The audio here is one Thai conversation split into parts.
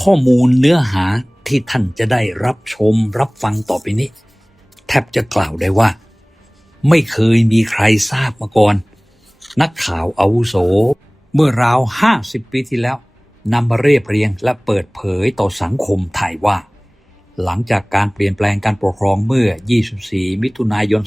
ข้อมูลเนื้อหาที่ท่านจะได้รับชมรับฟังต่อไปนี้ แทบจะกล่าวได้ว่า ไม่เคยมีใครทราบมาก่อน นักข่าวอาวุโส เมื่อราว50ปีที่แล้วนำมาเรียบเรียงและเปิดเผยต่อสังคมไทยว่า หลังจากการเปลี่ยนแปลงการปกครองเมื่อ 24 มิถุนายน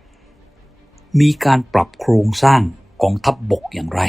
2475 มีการปรับโครงสร้างกองทัพบบกอย่างไร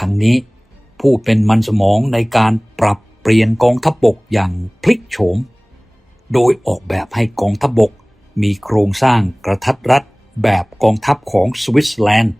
ทั้งนี้ ผู้เป็นมันสมองในการปรับเปลี่ยนกองทัพบบกอย่างพลิกโฉม โดยออกแบบให้กองทัพบบกมีโครงสร้างกระทัดรัดแบบกองทัพของสวิตเซอร์แลนด์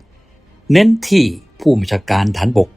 เน้นที่ผู้บัญชาการฐานบก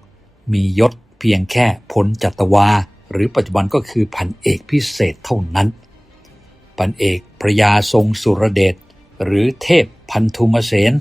มียศเพียงแค่พลจัตวา หรือปัจจุบันก็คือพันเอกพิเศษเท่านั้น พันเอกพระยาทรงสุรเดชหรือเทพพันธุมเสน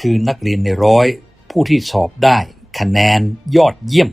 คือนักเรียนในร้อยผู้ที่สอบได้ คะแนนยอดเยี่ยม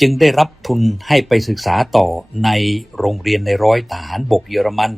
จึงได้รับทุนให้ไปศึกษาต่อในโรงเรียนในร้อยทหารบกเยอรมัน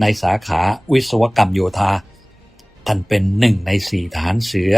ในสาขาวิศวกรรมโยธา ท่านเป็นหนึ่งในสี่ทหารเสือ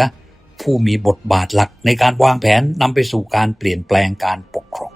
ผู้มีบทบาทหลักในการวางแผนนำไปสู่การเปลี่ยนแปลงการปกครอง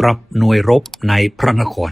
ปรับหน่วยรบในพระนคร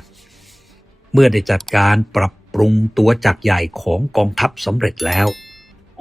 เมื่อได้จัดการปรับ ปรุงตัวจักใหญ่ของกองทัพสำเร็จแล้ว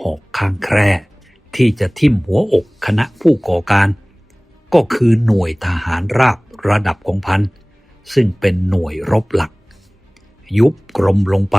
หอกข้างแคร่ที่จะทิ่มหัวอกคณะผู้ก่อการ ก็คือหน่วยทหารราบระดับกองพัน ซึ่งเป็นหน่วยรบหลัก ยุบกรมลงไป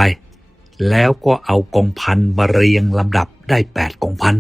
แล้วก็เอากองพันมาเรียงลำดับได้แปดกองพัน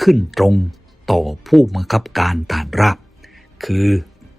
ขึ้นตรงต่อผู้บังคับการฐานราบ คือ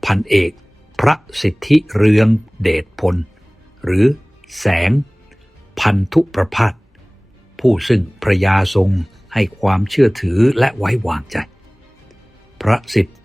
พันเอกพระสิทธิเรืองเดชพล หรือแสง พันธุประพาสผู้ซึ่งพระยาทรงให้ความเชื่อถือและไว้วางใจ พระสิทธิ์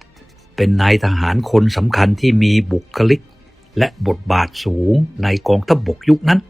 เป็นนายทหารคนสำคัญที่มีบุคลิกและบทบาทสูงในกองทัพบบกยุคนั้น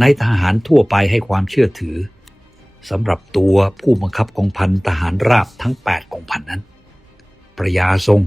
นายทหารทั่วไปให้ความเชื่อถือสำหรับตัวผู้บังคับกองพันทหารราบทั้ง 8กองพันนั้นพระยาทรง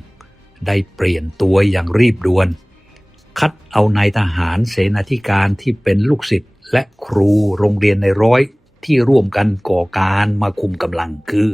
ได้เปลี่ยนตัวอย่างรีบด่วน คัดเอานายทหารเสนาธิการที่เป็นลูกศิษย์ และครูโรงเรียนในร้อยที่ร่วมกันก่อการมาคุมกำลังคือ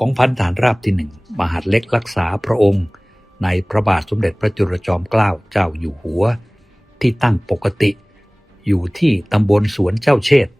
กองพันฐานราบที่หนึ่งมหาดเล็กรักษาพระองค์ ในพระบาทสมเด็จพระจุลจอมเกล้าเจ้าอยู่หัว ที่ตั้งปกติ อยู่ที่ตำบลสวนเจ้าเชษฐ์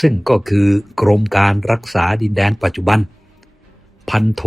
ซึ่งก็คือกรมการรักษาดินแดนปัจจุบัน พันโท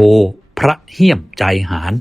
พระเฮี่ยมใจหาร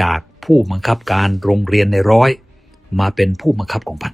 จากผู้บังคับการโรงเรียนในร้อย มาเป็นผู้บังคับกองพัน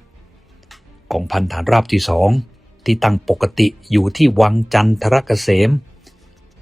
กองพันฐานราบที่สองที่ตั้งปกติอยู่ที่วังจันทรเกษม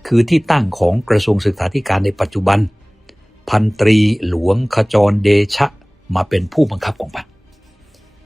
คือที่ตั้งของกระทรวงศึกษาธิการในปัจจุบัน พันตรีหลวงขจรเดชะมาเป็นผู้บังคับกองพัน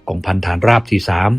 กองพันฐานราบที่สาม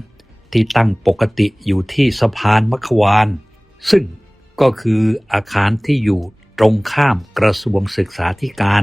ที่ตั้งปกติอยู่ที่สะพานมัควาน ซึ่งก็คืออาคารที่อยู่ตรงข้ามกระทรวงศึกษาธิการ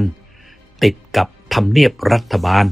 ติดกับทำเนียบรัฐบาล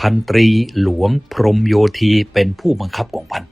พันตรีหลวงพรมโยธีเป็นผู้บังคับกองพัน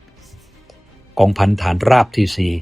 กองพันฐานราบที่สี่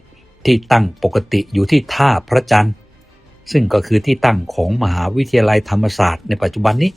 ที่ตั้งปกติอยู่ที่ท่าพระจันทร์ ซึ่งก็คือที่ตั้งของมหาวิทยาลัยธรรมศาสตร์ในปัจจุบันนี้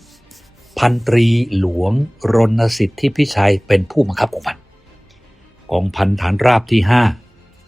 พันตรีหลวงรณสิทธิพิชัยเป็นผู้บังคับกองพัน กองพันฐานราบที่ห้า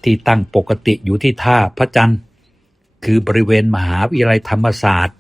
ที่ตั้งปกติอยู่ที่ท่าพระจันทร์ คือบริเวณมหาวิทยาลัยธรรมศาสตร์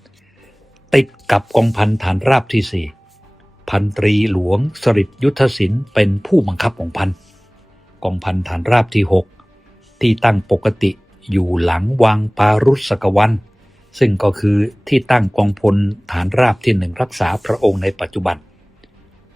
ติดกับกองพันฐานราบที่สี่ พันตรีหลวงสริตยุทธศิลป์เป็นผู้บังคับกองพันกองพันฐานราบที่ 6 ที่ตั้งปกติอยู่หลังวังปารุสกวัน ซึ่งก็คือที่ตั้งกองพลฐานราบที่หนึ่งรักษาพระองค์ในปัจจุบัน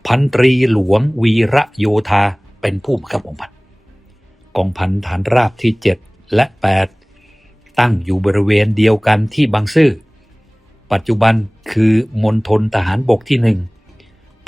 พันตรีหลวงวีระโยธาเป็นผู้บังคับกองพันกองพันฐานราบที่ 7 และ 8 ตั้งอยู่บริเวณเดียวกันที่บางซื่อปัจจุบันคือมณฑลทหารบกที่หนึ่ง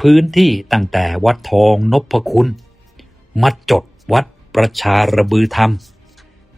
พื้นที่ตั้งแต่วัดทองนพคุณ มัดจดวัดประชาระบือธรรม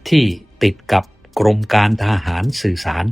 ที่ติดกับกรมการทหารสื่อสาร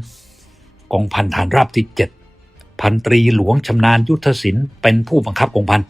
กองพันฐานราบที่ 7 พันตรีหลวงชำนาญยุทธศิลป์เป็นผู้บังคับกองพัน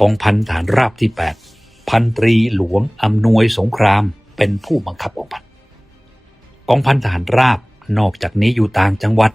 กองพันฐานราบที่ 8 พันตรีหลวงอำนวยสงครามเป็นผู้บังคับกองพัน กองพันทหารราบนอกจากนี้อยู่ต่างจังหวัด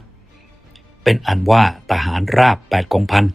เป็นอันว่าทหารราบแปดกองพัน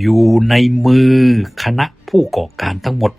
อยู่ในมือคณะผู้ก่อการทั้งหมด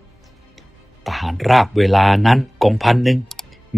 ทหารราบเวลานั้นกองพันหนึ่ง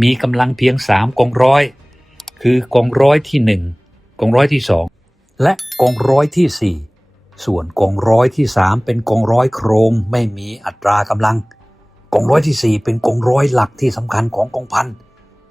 มีกำลังเพียงสามกองร้อย คือกองร้อยที่หนึ่งกองร้อยที่สองและกองร้อยที่สี่ส่วนกองร้อยที่สามเป็นกองร้อยโครงไม่มีอัตรากำลัง กองร้อยที่สี่เป็นกองร้อยหลักที่สำคัญของกองพัน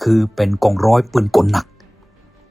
คือเป็นกองร้อยปืนกลหนัก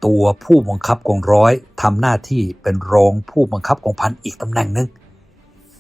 ตัวผู้บังคับกองร้อยทำหน้าที่เป็นรองผู้บังคับกองพันอีกตำแหน่งหนึ่ง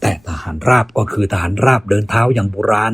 แต่ทหารราบก็คือทหารราบเดินเท้าอย่างโบราณ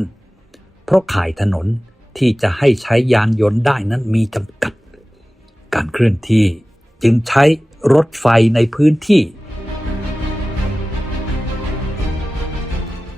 เพราะข่ายถนนที่จะให้ใช้ยานยนต์ได้นั้นมีจำกัด การเคลื่อนที่จึงใช้รถไฟในพื้นที่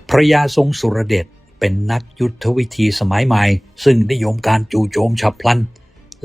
พระยาทรงสุรเดชเป็นนักยุทธวิธีสมัยใหม่ ซึ่งนิยมการจู่โจมฉับพลัน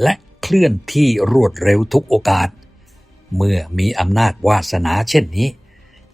และ เคลื่อนที่รวดเร็วทุกโอกาส เมื่อมีอำนาจวาสนาเช่นนี้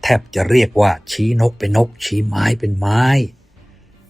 แทบจะเรียกว่าชี้นกเป็นนก ชี้ไม้เป็นไม้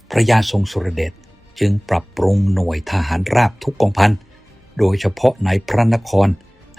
พระยาทรงสุรเดชจึงปรับปรุงหน่วยทหารราบทุกกองพัน โดยเฉพาะในพระนคร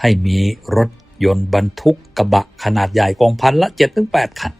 ให้มีรถยนต์บรรทุกกระบะขนาดใหญ่กองพันละ 7-8 คัน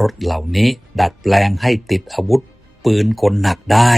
รถเหล่านี้ดัดแปลงให้ติดอาวุธปืนกลหนักได้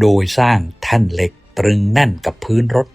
โดยสร้างแท่นเหล็กตรึงแน่นกับพื้นรถ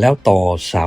แล้วต่อเสา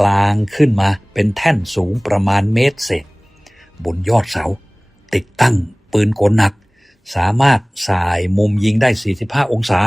กลางขึ้นมาเป็นแท่นสูงประมาณเมตรเศษ บนยอดเสา ติดตั้งปืนกลหนัก สามารถสายมุมยิงได้ 45 องศา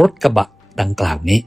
รถกระบะดังกล่าวนี้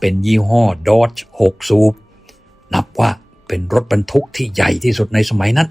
เป็นยี่ห้อดอ g 6สูบ นับว่าเป็นรถบรรทุกที่ใหญ่ที่สุดในสมัยนั้น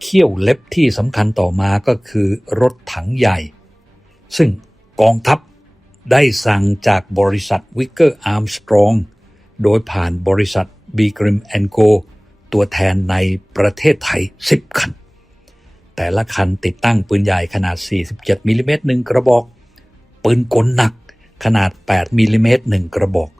เขี้ยวเล็บที่สำคัญต่อมาก็คือรถถังใหญ่ ซึ่งกองทัพ ได้สั่งจากบริษัทวิกเกอร์อาร์มสตรองโดยผ่านบริษัทบีกริมแอนโกตัวแทนในประเทศไทย 10 คัน แต่ละคันติดตั้งปืนใหญ่ขนาด 47มิลลิเมตรหนึ่งกระบอก ปืนกลหนักขนาด 8มิลลิเมตรหนึ่งกระบอก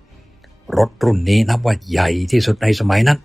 รถรุ่นนี้นับว่าใหญ่ที่สุดในสมัยนั้น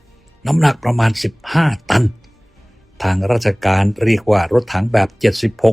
น้ำหนักประมาณ 15 ตัน ทางราชการเรียกว่ารถถังแบบ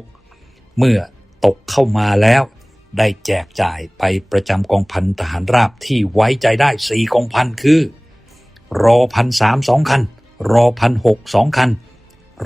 76 เมื่อตกเข้ามาแล้ว ได้แจกจ่ายไปประจำกองพันทหารราบที่ไว้ใจได้4กองพันคือ รอพันสามสองคัน รอพันหกสองคัน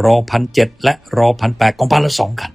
รอพันเจ็ดและรอพันแปดกองพันละสองคัน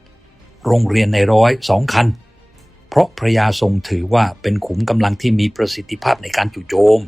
โรงเรียนในร้อยสองคัน เพราะพระยาทรงถือว่าเป็นขุมกำลังที่มีประสิทธิภาพในการจู่โจม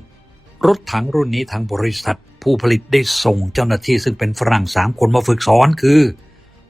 รถถังรุ่นนี้ทางบริษัทผู้ผลิตได้ส่งเจ้าหน้าที่ซึ่งเป็นฝรั่งสามคนมาฝึกสอนคือ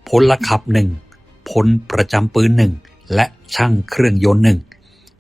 พลขับหนึ่งพลประจำปืนหนึ่ง และช่างเครื่องยนต์หนึ่ง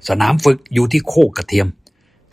สนามฝึกอยู่ที่โคกกระเทียม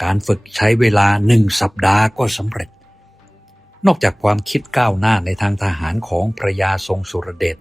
การฝึกใช้เวลาหนึ่งสัปดาห์ก็สำเร็จ นอกจากความคิดก้าวหน้าในทางทหารของพระยาทรงสุรเดช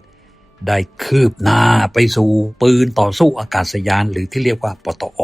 ได้คืบหน้าไปสู่ปืนต่อสู้อากาศยานหรือที่เรียกว่าปตอ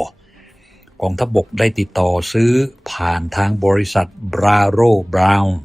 กองทัพบกได้ติดต่อซื้อผ่านทางบริษัทบราโรบราวน์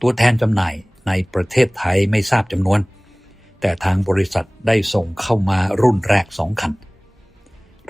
ตัวแทนจำหน่ายในประเทศไทยไม่ทราบจำนวน แต่ทางบริษัทได้ส่งเข้ามารุ่นแรกสองคัน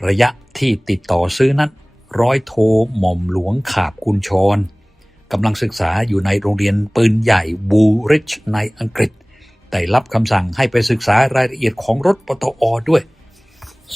ระยะที่ติดต่อซื้อนั้น ร้อยโทหม่อมหลวงขาบกุญชรกำลังศึกษาอยู่ในโรงเรียนปืนใหญ่บูริชในอังกฤษแต่รับคำสั่งให้ไปศึกษารายละเอียดของรถปตอด้วย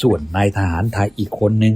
ส่วนนายทหารไทยอีกคนหนึ่ง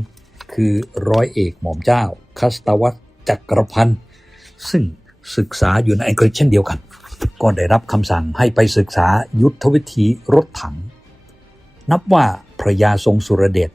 คือร้อยเอกหม่อมเจ้า คัสตวัตจักรพันธ์ซึ่งศึกษาอยู่ในอังกฤษเช่นเดียวกัน ก็ได้รับคำสั่งให้ไปศึกษายุทธวิธีรถถัง นับว่าพระยาทรงสุรเดช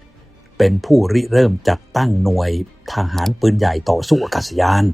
เป็นผู้ริเริ่มจัดตั้งหน่วยทหารปืนใหญ่ต่อสู้อากาศยาน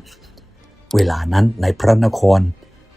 เวลานั้นในพระนคร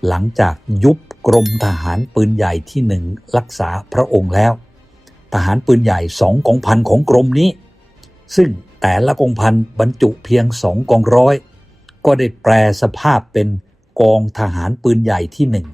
หลังจากยุบกรมทหารปืนใหญ่ที่หนึ่งรักษาพระองค์แล้ว ทหารปืนใหญ่สองกองพันของกรมนี้ ซึ่งแต่ละกองพันบรรจุเพียงสองกองร้อย ก็ได้แปลสภาพเป็น กองทหารปืนใหญ่ที่หนึ่ง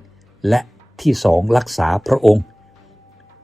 และที่สองรักษาพระองค์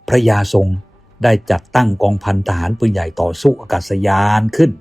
พระยาทรงได้จัดตั้งกองพันทหารปืนใหญ่ต่อสู้อากาศยานขึ้น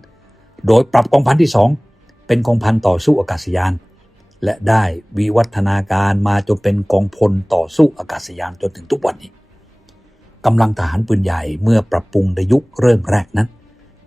โดยปรับกองพันที่สองเป็นกองพันต่อสู้อากาศยาน และได้วิวัฒนาการมาจนเป็นกองพลต่อสู้อากาศยานจนถึงทุกวันนี้กำลังทหารปืนใหญ่เมื่อปรับปรุงในยุคเริ่มแรกนั้น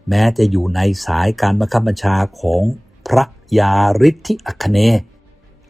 แม้จะอยู่ในสายการบังคับบัญชาของพระยาฤทธิอัคเนย์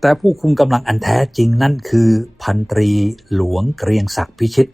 แต่ผู้คุมกำลังอันแท้จริงนั่นคือพันตรีหลวงเกรียงศักดิ์พิชิต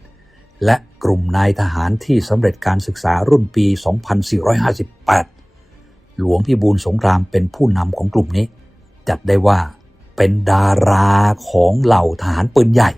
และกลุ่มนายทหารที่สำเร็จการศึกษารุ่นปี 2458 หลวงพิบูลสงครามเป็นผู้นำของกลุ่มนี้ จัดได้ว่าเป็นดาราของเหล่าทหารปืนใหญ่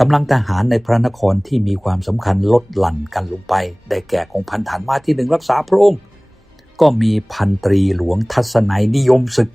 กำลังทหารในพระนครที่มีความสำคัญลดหลั่นกันลงไป ได้แก่ของพันฐานมาที่หนึ่งรักษาพระองค์ ก็มีพันตรีหลวงทัศนัยนิยมศึก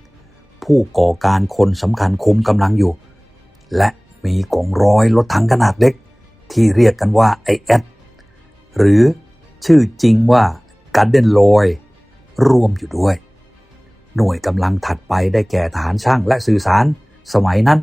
ผู้ก่อการคนสำคัญคุมกำลังอยู่ และมีกองร้อยรถถังขนาดเล็ก ที่เรียกกันว่าไอแอดหรือชื่อจริงว่าการเดนลอยรวมอยู่ด้วย หน่วยกำลังถัดไปได้แก่ทหารช่างและสื่อสาร สมัยนั้น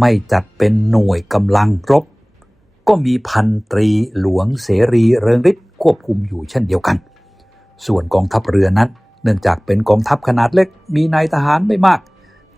ไม่จัดเป็นหน่วยกำลังรบ ก็มีพันตรีหลวงเสรีเริงฤทธิ์ควบคุมอยู่เช่นเดียวกัน ส่วนกองทัพเรือนั้น เนื่องจากเป็นกองทัพขนาดเล็กมีนายทหารไม่มาก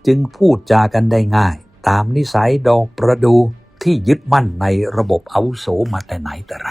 จึงพูดจากันได้ง่าย ตามนิสัยดอกประดูที่ยึดมั่นในระบบอาวุโสมาแต่ไหนแต่ไร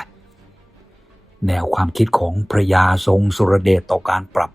แนวความคิดของพระยาทรงสุรเดชต่อการปรับ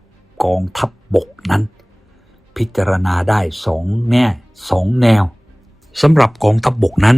กองทัพบบกนั้น พิจารณาได้สองแง่สองแนวสำหรับกองทัพบบกนั้น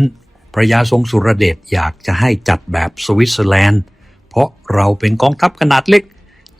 พระยาทรงสุรเดชอยากจะให้จัดแบบสวิตเซอร์แลนด์ เพราะเราเป็นกองทัพขนาดเล็ก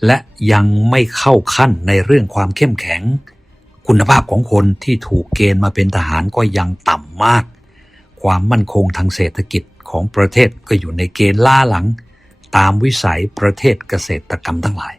และยังไม่เข้าขั้นในเรื่องความเข้มแข็ง คุณภาพของคนที่ถูกเกณฑ์มาเป็นทหารก็ยังต่ำมาก ความมั่นคงทางเศรษฐกิจของประเทศก็อยู่ในเกณฑ์ล่าหลัง ตามวิสัยประเทศเกษตรกรรมทั้งหลาย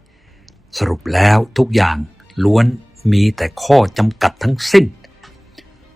สรุปแล้วทุกอย่างล้วนมีแต่ข้อจำกัดทั้งสิ้น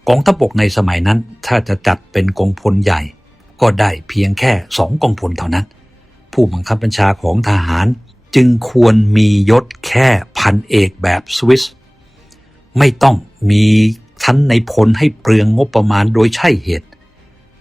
กองทัพบกในสมัยนั้นถ้าจะจัดเป็นกองพลใหญ่ ก็ได้เพียงแค่สองกองพลเท่านั้น ผู้บังคับบัญชาของทหาร จึงควรมียศแค่พันเอกแบบสวิส ไม่ต้องมีชั้นในพลให้เปลืองงบประมาณโดยใช่เหตุ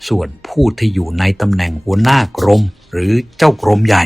ส่วนผู้ที่อยู่ในตำแหน่งหัวหน้ากรมหรือเจ้ากรมใหญ่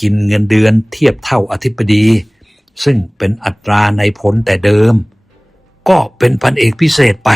กินเงินเดือนเทียบเท่าอธิบดี ซึ่งเป็นอัตราในพลแต่เดิม ก็เป็นพันเอกพิเศษไป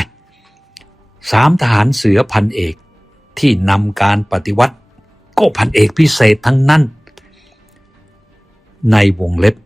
สามทหารเสือพันเอกที่นำการปฏิวัติ ก็พันเอกพิเศษทั้งนั้น ในวงเล็บ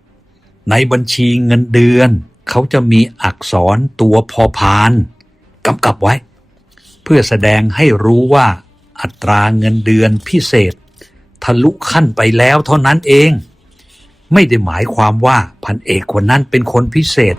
ในบัญชีเงินเดือน เขาจะมีอักษรตัวพอพานกำกับไว้ เพื่อแสดงให้รู้ว่าอัตราเงินเดือนพิเศษ ทะลุขั้นไปแล้วเท่านั้นเอง ไม่ได้หมายความว่าพันเอกคนนั้นเป็นคนพิเศษ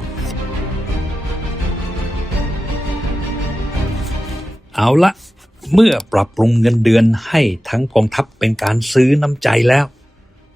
เอาละเมื่อปรับปรุงเงินเดือนให้ทั้งกองทัพเป็นการซื้อน้ำใจแล้ว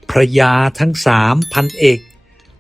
พระยาทั้งสามพันเอก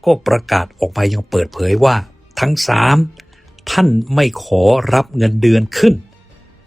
ก็ประกาศออกไปยังเปิดเผยว่าทั้งสามท่านไม่ขอรับเงินเดือนขึ้น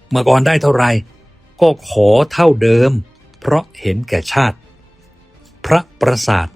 เมื่อก่อนได้เท่าไหร่ก็ขอเท่าเดิม เพราะเห็นแก่ชาติ พระประสาท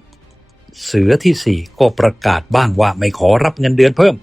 เสือที่สี่ก็ประกาศบ้างว่าไม่ขอรับเงินเดือนเพิ่ม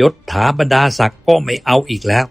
ยศถาบรรดาศักดิ์ก็ไม่เอาอีกแล้ว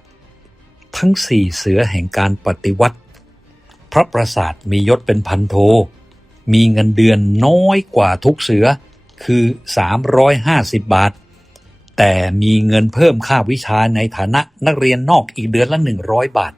ทั้งสี่เสือแห่งการปฏิวัติ พระประสาทมียศเป็นพันโท มีเงินเดือนน้อยกว่าทุกเสือคือ 350 บาท แต่มีเงินเพิ่มค่าวิชาในฐานะนักเรียนนอกอีกเดือนละ 100 บาท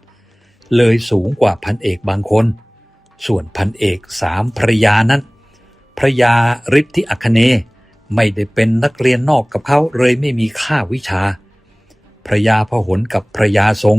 เลยสูงกว่าพันเอกบางคน ส่วนพันเอกสามภรยานั้นพระยาฤทธิอัคเนไม่ได้เป็นนักเรียนนอกกับเขาเลยไม่มีค่าวิชาพระยาพหลกับพระยาทรง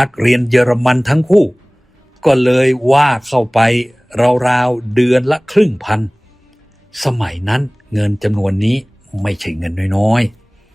นักเรียนเยอรมันทั้งคู่ ก็เลยว่าเข้าไป ราวๆเดือนละครึ่งพัน สมัยนั้นเงินจำนวนนี้ไม่ใช่เงินน้อย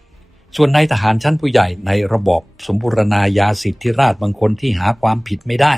ๆ ส่วนนายทหารชั้นผู้ใหญ่ในระบอบสมบูรณาญาสิทธิราชบางคนที่หาความผิดไม่ได้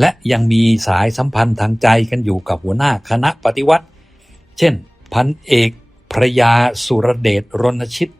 และยังมีสายสัมพันธ์ทางใจกันอยู่กับหัวหน้าคณะปฏิวัติ เช่น พันเอกพระยาสุรเดชรณชิต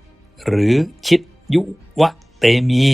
หรือชิดยุวะเตมี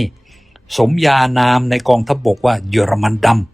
สมญานามในกองทัพบบกว่าเยอรมันดำ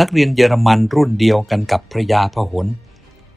นักเรียนเยอรมันรุ่นเดียวกันกับพระยาพหล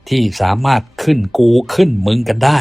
ที่สามารถขึ้นกูขึ้นมึงกันได้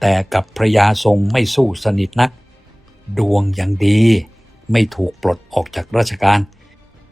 แต่กับพระยาทรงไม่สู้สนิทนัก ดวงยังดีไม่ถูกปลดออกจากราชการ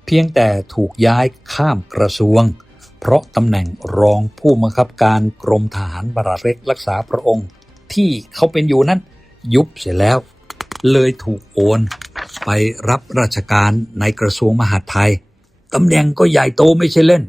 เพียงแต่ถูกย้ายข้ามกระทรวง เพราะตำแหน่งรองผู้บังคับการกรมทหารบราเล็กรักษาพระองค์ ที่เขาเป็นอยู่นั้นยุบเสียแล้ว เลยถูกโอนไปรับราชการในกระทรวงมหาดไทย ตำแหน่งก็ใหญ่โตไม่ใช่เล่น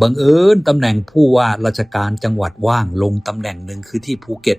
บังเอิญตำแหน่งผู้ว่าราชการจังหวัดว่างลงตำแหน่งหนึ่งคือที่ภูเก็ต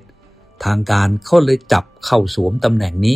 ทางการเขาเลยจับเข้าสวมตำแหน่งนี้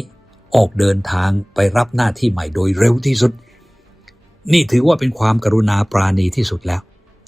ออกเดินทางไปรับหน้าที่ใหม่โดยเร็วที่สุด นี่ถือว่าเป็นความกรุณาปราณีที่สุดแล้ว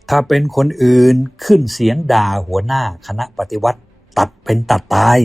ถ้าเป็นคนอื่นขึ้นเสียงด่าหัวหน้าคณะปฏิวัติ ตัดเป็นตัดตาย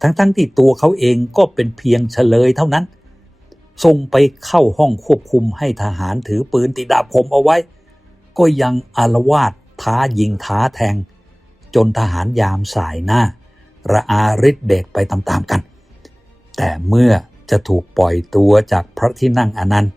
ทั้งๆทที่ตัวเขาเองก็เป็นเพียงเฉลยเท่านั้น ส่งไปเข้าห้องควบคุมให้ทหารถือปืนติดดาบคมเอาไว้ ก็ยังอารวาสท้ายิงท้าแทง จนทหารยามสายหน้า ระอาฤทธิเดชไปตามๆกัน แต่เมื่อจะถูกปล่อยตัวจากพระที่นั่งอนันต์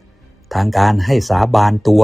ทางการให้สาบานตัว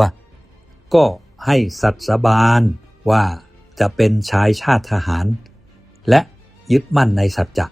ก็ให้สัตย์สาบานว่าจะเป็นชายชาติทหาร และยึดมั่นในสัจจะ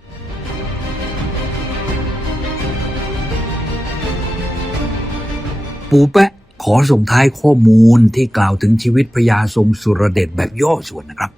ปูแปะขอส่งท้ายข้อมูลที่กล่าวถึงชีวิตพระยาทรงสุรเดชแบบย่อส่วนนะครับ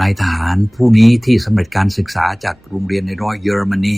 นายทหารผู้นี้ที่สำเร็จการศึกษาจากโรงเรียนในร้อยเยอรมนี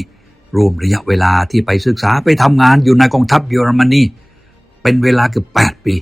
รวมระยะเวลาที่ไปศึกษาไปทำงานอยู่ในกองทัพเยอรมนีเป็นเวลาเกือบ8 ปี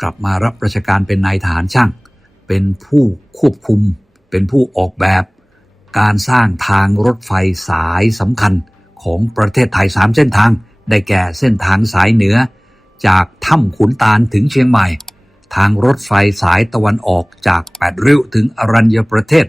กลับมารับราชการเป็นนายทหารช่าง เป็นผู้ควบคุม เป็นผู้ออกแบบ การสร้างทางรถไฟสายสำคัญของประเทศไทยสามเส้นทาง ได้แก่เส้นทางสายเหนือ จากถ้ำขุนตาลถึงเชียงใหม่ ทางรถไฟสายตะวันออกจากแปดริ้วถึงอรัญญประเทศ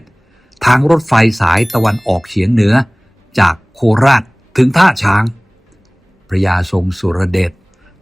ทางรถไฟสายตะวันออกเฉียงเหนือ จากโคราชถึงท่าช้าง พระยาทรงสุรเดช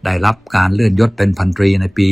ได้รับการเลื่อนยศเป็นพันตรีในปี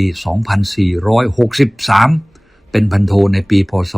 2463 เป็นพันโทในปี พศ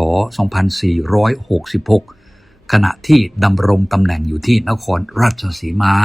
2466 ขณะที่ดำรงตำแหน่งอยู่ที่นครราชสีมา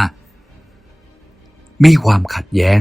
มีความขัดแย้ง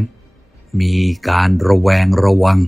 มีการระแวงระวัง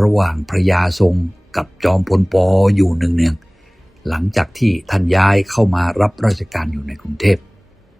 ระหว่างพระยาทรงกับจอมพลปออยู่เนืองๆหลังจากที่ท่านย้ายเข้ามารับราชการอยู่ในกรุงเทพ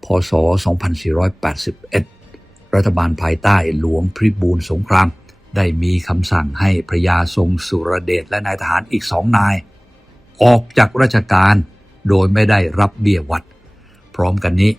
พศ 2481 รัฐบาลภายใต้หลวงพิบูลสงคราม ได้มีคำสั่งให้พระยาทรงสุรเดชและนายทหารอีกสองนาย ออกจากราชการโดยไม่ได้รับเบี้ยวัด พร้อมกันนี้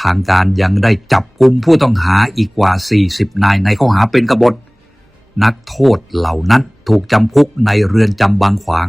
ทางการยังได้จับกลุ่มผู้ต้องหาอีกกว่า 40 นายในข้อหาเป็นกบฏ นักโทษเหล่านั้นถูกจำคุกในเรือนจำบางขวาง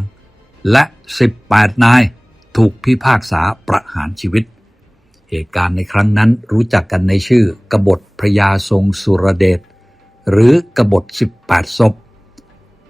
และ 18 นายถูกพิพากษาประหารชีวิต เหตุการณ์ในครั้งนั้นรู้จักกันในชื่อกบฏพระยาทรงสุรเดชหรือกบฏ 18 ศพ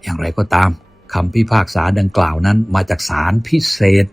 อย่างไรก็ตามคำพิพากษาดังกล่าวนั้นมาจากศาลพิเศษ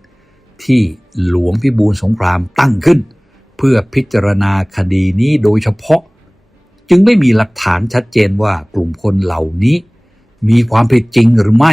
ที่หลวงพิบูลสงครามตั้งขึ้น เพื่อพิจารณาคดีนี้โดยเฉพาะ จึงไม่มีหลักฐานชัดเจนว่ากลุ่มคนเหล่านี้ มีความผิดจริงหรือไม่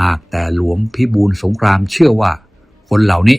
หากแต่หลวงพิบูลสงครามเชื่อว่า คนเหล่านี้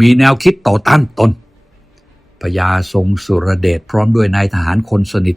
มีแนวคิดต่อต้านตนพญาทรงสุรเดชพร้อมด้วยนายทหารคนสนิท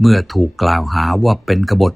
เมื่อถูกกล่าวหาว่าเป็นกบฏ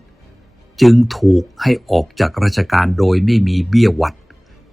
จึงถูกให้ออกจากราชการโดยไม่มีเบี้ยวัด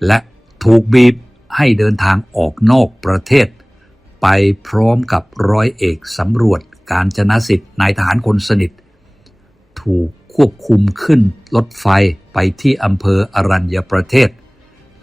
และถูกบีบให้เดินทางออกนอกประเทศ ไปพร้อมกับร้อยเอกสำรวจการจนสิทธิ์นายทหารคนสนิท ถูกควบคุมขึ้นรถไฟไปที่อำเภออรัญญประเทศ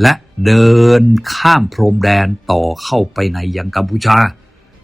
และเดินข้ามพรมแดนต่อเข้าไปในยังกัมพูชา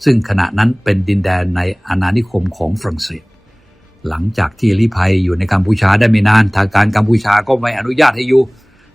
ซึ่งขณะนั้นเป็นดินแดนในอาณานิคมของฝรั่งเศส หลังจากที่ลีภัยอยู่ในกัมพูชาได้ไม่นานทางการกัมพูชาก็ไม่อนุญาตให้อยู่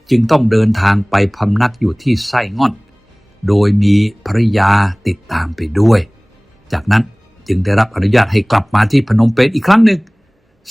จึงต้องเดินทางไปพำนักอยู่ที่ไส้ง่อน โดยมีภรรยาติดตามไปด้วย จากนั้นจึงได้รับอนุญาตให้กลับมาที่พนมเปญอีกครั้งหนึ่ง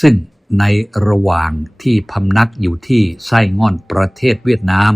ซึ่งในระหว่างที่พำนักอยู่ที่ไส้ง่อนประเทศเวียดนาม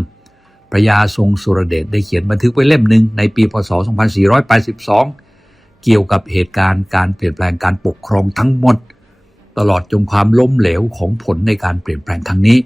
พระยาทรงสุรเดชได้เขียนบันทึกไว้เล่มหนึ่งในปีพศ 2482 เกี่ยวกับเหตุการณ์การเปลี่ยนแปลงการปกครองทั้งหมด ตลอดจนความล้มเหลวของผลในการเปลี่ยนแปลงครั้งนี้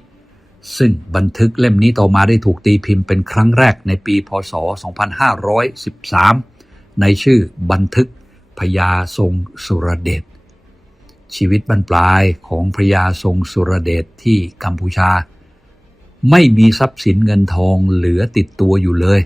ซึ่งบันทึกเล่มนี้ต่อมาได้ถูกตีพิมพ์เป็นครั้งแรกในปีพศ 2513 ในชื่อบันทึกพญาทรงสุรเดช ชีวิตบรรปลายของพรยาทรงสุรเดชที่กัมพูชา ไม่มีทรัพย์สินเงินทองเหลือติดตัวอยู่เลย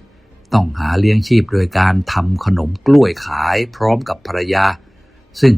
ต้องหาเลี้ยงชีพโดยการทำขนมกล้วยขายพร้อมกับภรรยา ซึ่ง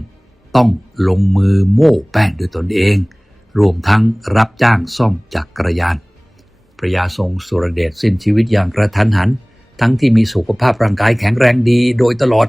ต้องลงมือโม่แป้งด้วยตนเอง รวมทั้งรับจ้างซ่อมจักรยาน พระยาทรงสุรเดชสิ้นชีวิตอย่างกระทันหัน ทั้งที่มีสุขภาพร่างกายแข็งแรงดีโดยตลอด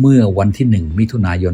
เมื่อวันที่ 1 มิถุนายน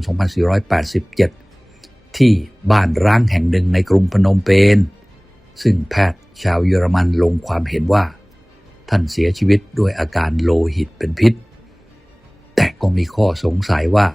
2487 ที่บ้านร้างแห่งหนึ่งในกรุงพนมเปญ ซึ่งแพทย์ชาวเยอรมันลงความเห็นว่า ท่านเสียชีวิตด้วยอาการโลหิตเป็นพิษ แต่ก็มีข้อสงสัยว่า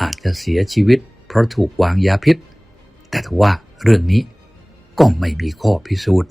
อาจจะเสียชีวิตเพราะถูกวางยาพิษ แต่ทว่า เรื่องนี้ก็ไม่มีข้อพิสูจน์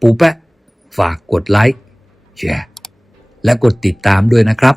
ปูแปะฝากกดไลค์แชร์และกดติดตามด้วยนะครับ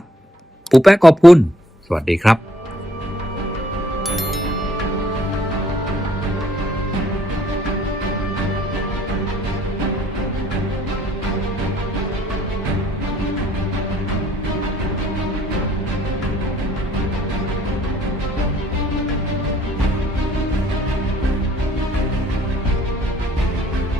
ปูแปะขอบคุณ สวัสดีครับ